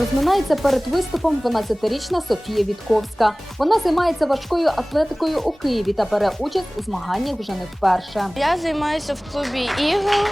Розминається перед виступом 12-річна Софія Вітковська. Вона займається важкою атлетикою у Києві та бере участь у змаганнях вже не вперше. Я займаюся в клубі Ігл.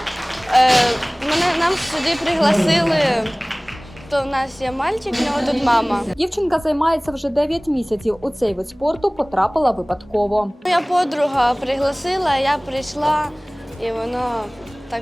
Е, мене нам сюди пригласили. То в нас є мальчик, в нього тут мама. Дівчинка займається вже 9 місяців. У цей вид спорту потрапила випадково. Моя подруга пригласила, я прийшла, і воно так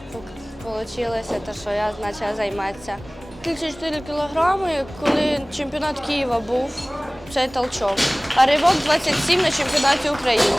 вийшло, що я почала займатися. 34 кілограми, коли чемпіонат Києва був, це толчок. А ривок 27 на чемпіонаті України.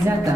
Взята.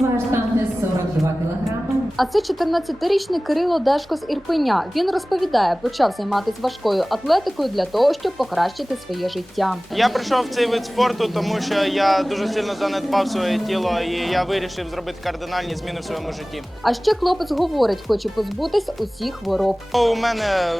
Ваш штанги 42 кілограми. А це 14-річний Кирило Дешко з Ірпеня. Він розповідає, почав займатися важкою атлетикою для того, щоб покращити своє життя. Я прийшов в цей вид спорту, тому що я дуже сильно занедбав своє тіло і я вирішив зробити кардинальні зміни в своєму житті. А ще хлопець говорить, хоче позбутись усіх хвороб. У мене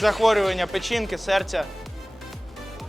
захворювання печінки, серця.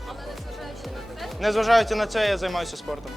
Але незважаючи на це, Незважаючи на це, я займаюся спортом.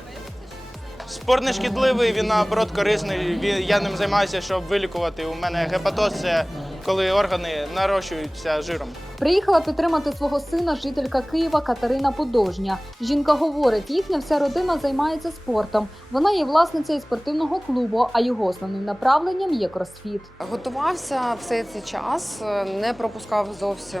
Спорт не шкідливий, він наоборот корисний. Я ним займаюся, щоб вилікувати. У мене гепатоз це коли органи нарощуються жиром. Приїхала підтримати свого сина жителька Києва Катерина Подожня. Жінка говорить, їхня вся родина займається спортом. Вона є власницею спортивного клубу, а його основним направленням є кросфіт. Готувався все цей час, не пропускав зовсім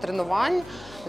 тренувань.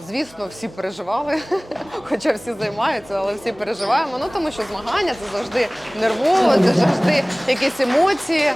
Звісно, всі переживали, хоча всі займаються, але всі переживаємо. Ну тому що змагання це завжди нервово, це завжди якісь емоції,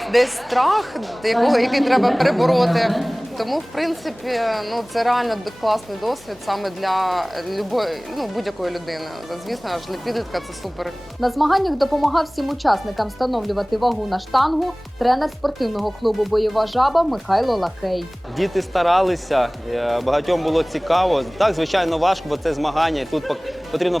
десь страх, якого який треба перебороти. Тому, в принципі, ну це реально класний досвід саме для любої, ну будь-якої людини. Звісно, аж для підлітка це супер. На змаганнях допомагав всім учасникам встановлювати вагу на штангу тренер спортивного клубу Бойова жаба Михайло Лакей. Діти старалися, е, багатьом було цікаво. Так, звичайно, важко, бо це змагання. і Тут потрібно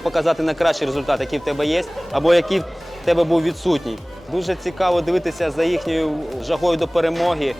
показати найкращий результат, який в тебе є, або який в тебе був відсутній. Дуже цікаво дивитися за їхньою жагою до перемоги.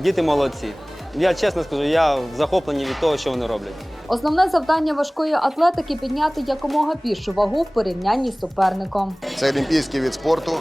Діти молодці. Я чесно скажу, я захоплений від того, що вони роблять. Основне завдання важкої атлетики підняти якомога більшу вагу в порівнянні з суперником. Це олімпійський від спорту,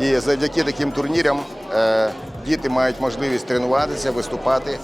і завдяки таким турнірам е, діти мають можливість тренуватися, виступати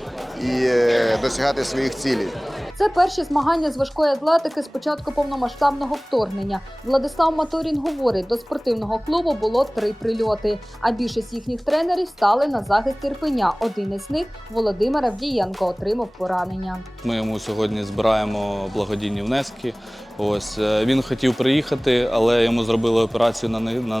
і е, досягати своїх цілей. Це перші змагання з важкої атлетики з початку повномасштабного вторгнення. Владислав Маторін говорить, до спортивного клубу було три прильоти. А більшість їхніх тренерів стали на захист Ірпеня. Один із них Володимир Авдієнко отримав поранення. Ми йому сьогодні збираємо благодійні внески. Ось е, він хотів приїхати, але йому зробили операцію на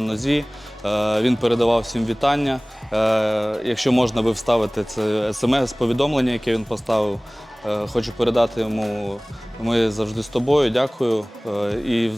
нозі. Е, Він передавав всім вітання. Е, Якщо можна, ви вставите це смс-повідомлення, яке він поставив. Е, Хочу передати йому. Ми завжди з тобою. Дякую. Е, І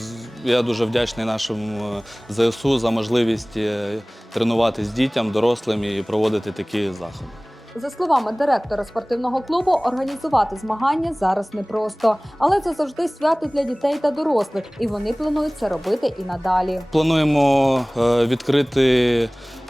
я дуже вдячний нашим е, ЗСУ за можливість тренуватись тренуватись дітям, дорослим і проводити такі заходи. За словами директора спортивного клубу, організувати змагання зараз непросто, але це завжди свято для дітей та дорослих, і вони планують це робити і надалі. Плануємо е, відкрити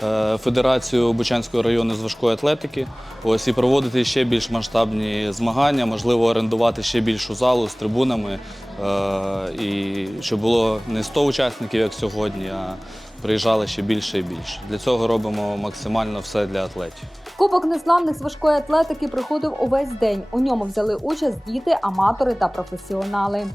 е, Федерацію Бучанського району з важкої атлетики. Ось і проводити ще більш масштабні змагання, можливо, орендувати ще більшу залу з трибунами, е, і щоб було не 100 учасників, як сьогодні, а приїжджали ще більше і більше. Для цього робимо максимально все для атлетів. Кубок незламних з важкої атлетики проходив увесь день. У ньому взяли участь діти, аматори та професіонали.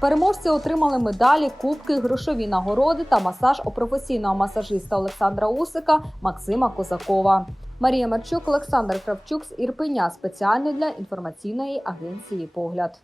Переможці отримали медалі, кубки, грошові нагороди та масаж у професійного масажиста Олександра Усика Максима Козакова. Марія Марчук, Олександр Кравчук з Ірпеня спеціально для інформаційної агенції Погляд.